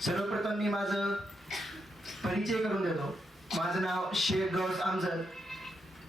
सर्वप्रथम मी माझं परिचय करून देतो. माझं नाव शेख गौस आमजद.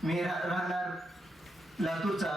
मी रा राहणार लातूरचा.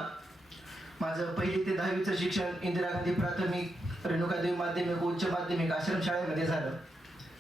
माझं पहिली ते दहावीचं शिक्षण इंदिरा गांधी प्राथमिक रेणुकादेवी माध्यमिक उच्च माध्यमिक आश्रमशाळेमध्ये झालं.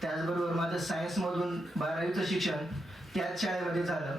त्याचबरोबर माझं सायन्समधून बारावीचं शिक्षण त्याच शाळेमध्ये झालं.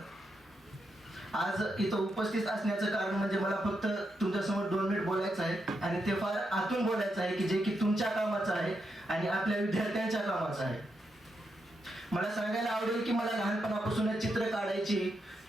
आज इथं उपस्थित असण्याचं कारण म्हणजे मला फक्त आपल्या विद्यार्थ्यांच्या कामाचं आहे. मला सांगायला आवडेल की मला लहानपणापासूनच चित्र काढायची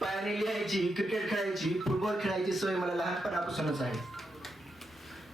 पायाने लिहायची क्रिकेट खेळायची फुटबॉल खेळायची सवय मला लहानपणापासूनच आहे.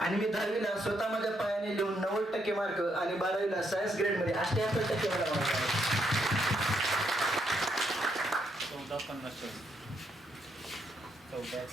आणि मी दहावीला स्वतः माझ्या पायाने लिहून नव्वद टक्के मार्क आणि बारावीला सायन्स ग्रेडमध्ये अठ्ठ्याहत्तर टक्के मला मार्क आहे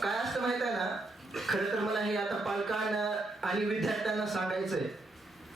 काय असतं माहीत आहे ना? खरं तर मला हे आता पालकांना आणि विद्यार्थ्यांना सांगायचंय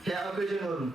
ह्या occasion वरून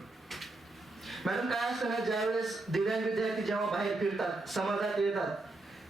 मॅडम काय असतं ना ज्यावेळेस दिव्यांग विद्यार्थी जेव्हा बाहेर फिरतात समाजात येतात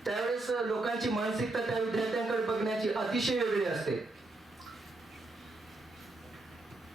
त्यावेळेस लोकांची मानसिकता त्या विद्यार्थ्यांकडे बघण्याची अतिशय वेगळी असते.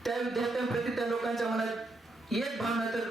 त्या विद्यार्थ्यांप्रती त्या लोकांच्या मनात एक भावना तर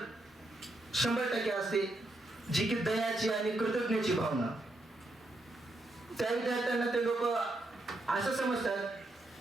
शंभर टक्के असते जी की दयाची आणि कृतज्ञतेची भावना. त्या विद्यार्थ्यांना ते लोक असं समजतात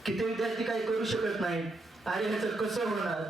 की ते विद्यार्थी काही करू शकत नाही अरे ह्याचं कसं होणार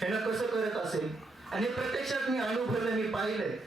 ह्यानं कसं करत असेल? आणि प्रत्यक्षात मी अनुभवलं मी पाहिलंय.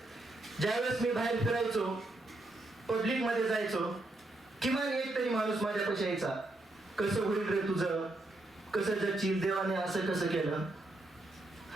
ज्यावेळेस मी बाहेर फिरायचो पब्लिकमध्ये जायचो किमान एक तरी माणूस माझ्यापाशी यायचा. कसं होईल रे तुझं? कसं जगशील देवाने असं कसं केलं?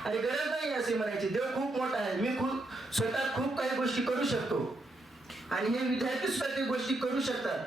अरे गरज नाही असे म्हणायचे. देव खूप मोठा आहे. मी खूप स्वतः खूप काही गोष्टी करू शकतो. आणि हे विद्यार्थी सुद्धा ते गोष्टी करू शकतात.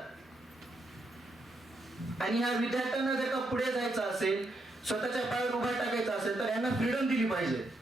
आणि ह्या विद्यार्थ्यांना जर का पुढे जायचं असेल स्वतःच्या पायावर उभा टाकायचा असेल तर यांना फ्रीडम दिली पाहिजे.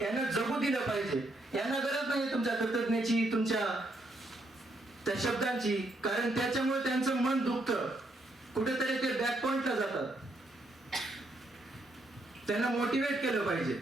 यांना जगू दिलं पाहिजे. यांना गरज नाही तुमच्या कृतज्ञतेची तुमच्या त्या शब्दांची. कारण त्याच्यामुळे त्यांचं मन दुखत. कुठेतरी ते बॅक पॉइंटला जातात. त्यांना मोटिवेट केलं पाहिजे.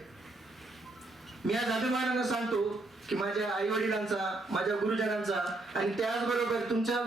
मी आज अभिमानानं सांगतो की माझ्या आई वडिलांचा माझ्या गुरुजनांचा आणि त्याचबरोबर तुमच्या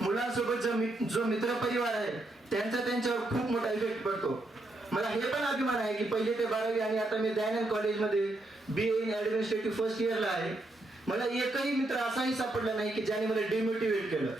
मुलांसोबत जो मित्र परिवार आहे त्यांचा त्यांच्यावर खूप मोठा इफेक्ट पडतो. मला हे पण अभिमान आहे की पहिले ते बारावी आणि आता मी दयानंद कॉलेजमध्ये B A in administrative first इयरला आहे. मला एकही मित्र असाही सापडला नाही की ज्याने मला डिमोटिवेट केलं.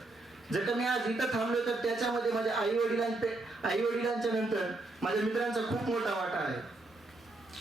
जर का मी आज इथं थांबलो तर त्याच्यामध्ये माझ्या आई वडिलांपे आई वडिलांच्या नंतर माझ्या मित्रांचा खूप मोठा वाटा आहे.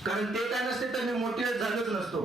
कारण ते काय नसते तर मी मोटिवेट झालोच नसतो.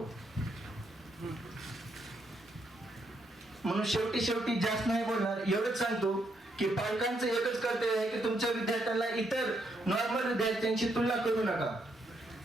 म्हणून शेवटी शेवटी जास्त नाही बोलणार. एवढंच सांगतो की पालकांचं एकच करते तुमच्या विद्यार्थ्यांना इतर नॉर्मल विद्यार्थ्यांशी तुलना करू नका.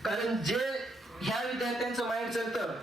कारण जे ह्या विद्यार्थ्यांचं माइंड चालतं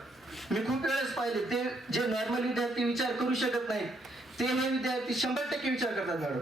मी खूप वेळेस पाहिले ते जे नॉर्मल विद्यार्थी विचार करू शकत नाहीत ते हे विद्यार्थी शंभर टक्के विचार करतात मॅडम.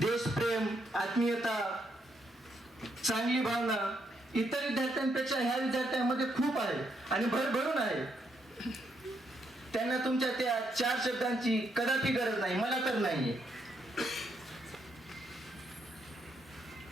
देशप्रेम आत्मीयता चांगली भावना इतर विद्यार्थ्यांपेक्षा ह्या विद्यार्थ्यांमध्ये खूप आहे आणि भरभरून आहे. त्यांना तुमच्या त्या चार शब्दांची कदापि गरज नाही मला तर नाहीये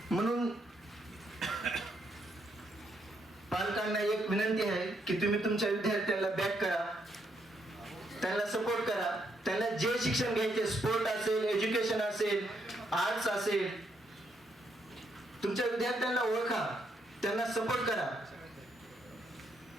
म्हणून शिक्षकांना एक विनंती आहे की तुम्ही तुमच्या विद्यार्थ्यांना बॅक करा. त्यांना सपोर्ट करा. त्यांना जे शिक्षण घ्यायचे स्पोर्ट असेल एज्युकेशन असेल आर्ट्स असेल तुमच्या विद्यार्थ्यांना ओळखा. त्यांना सपोर्ट करा.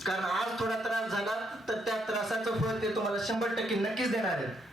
कारण आज थोडा त्रास झाला तर त्या त्रासाचं फळ ते तुम्हाला शंभर टक्के नक्कीच देणार आहे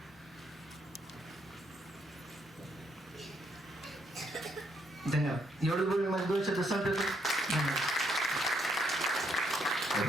धन्यवाद. एवढं बोलून माझे दोन शब्द संपवतो धन्यवाद.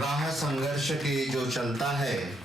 राह संघर्ष की जो चलता है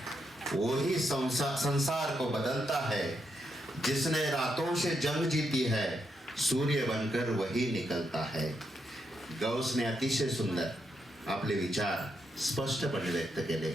वही संसा- संसार को बदलता है। जिसने रातों से जंग जीती है सूर्य बनकर वही निकलता है। गौसने अतिशय सुंदर आपले विचार स्पष्टपणे व्यक्त केले.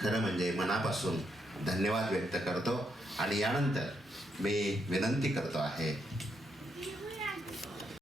खरं म्हणजे मनापासून धन्यवाद व्यक्त करतो आणि यानंतर मी विनंती करतो आहे